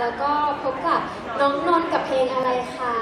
แล้วก็พบกับน้องนนท์กับเพลงอะไรคะ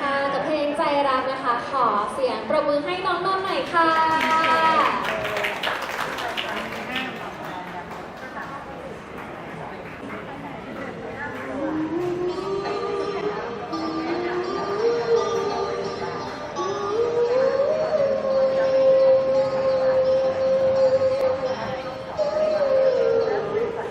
ค่ะกับเพลงใจรักนะคะ ขอเสียงประมือให้น้องนนท์หน่อยค่ะ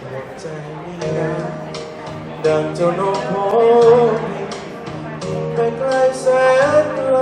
หัวใจไม่นานดังเจ้านกโหบินไปไกลแสนไกล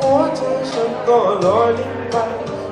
หัวใจฉันก็ลอยลิ้นไป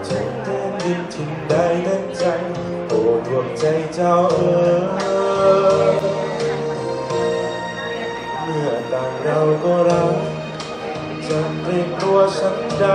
ถึงแดนดินที่ใดนั้นใจโอ้ดวงใจเจ้าเอ๋ยเมื่อต่างเราก็รักจะเกรงกลัวฉันใด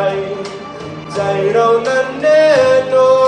ใจเรานั้นแน่นอน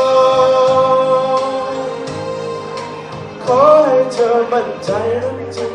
ขอให้เธอมั่นใจรักจริง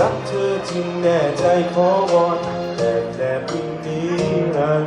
รักเธอจริงแน่ใจขอวอนแต่แต่พิงนี้รัน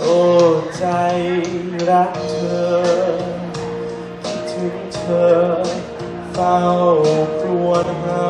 โอ้ใจรักเธอคิดถึงเธอเฝ้าครวญหา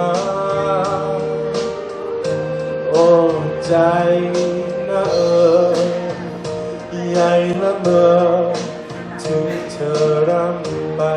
โอ้ใจนะเออใหญ่ละเมอถึงเธอรำ ไป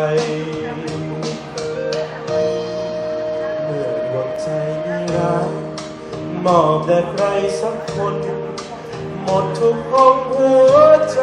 เมื่อดวงใจนี้รักมอบแด่ใครสักคน หมดทุกห้องหัวใจ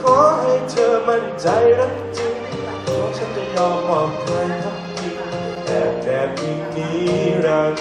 ขอให้เธอมั่นใจรักจริงเพราะฉันจะยอมมอบใครทักจริงแต่แต่เพียงนี้รัน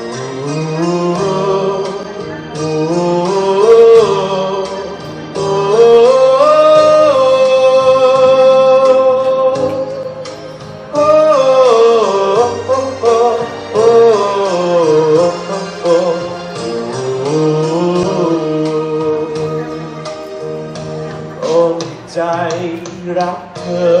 รักเธอ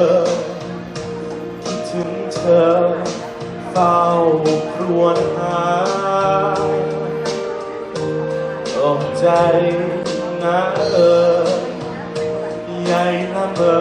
คิดถึงเธอ เฝ้าครวญหาโอ้ใจนะเออใหญ่ละเมอ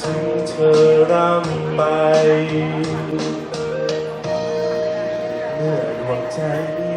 ถึงเธอร่ำไปเมื่อดวงใจ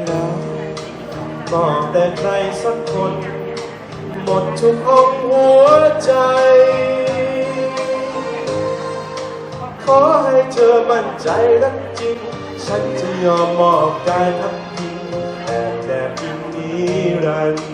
รักมอบแต่ใครสักคน มดทุกองหัวใจ ขอให้เธอมั่นใจรักจริง ฉันจะยอมมอบกายทั้งทีแต่แต่พียงนี้รันดร์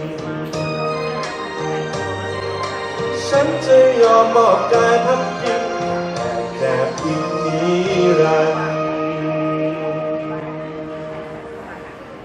ฉันจะยอมมอบกายทั้งทีแต่แต่พียงนี้รันดร์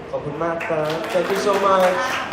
ขอบคุณมากครับ Thank you so much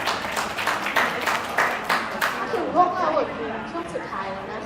พวกเราบทเพลงช่วงสุดท้ายแล้วนะ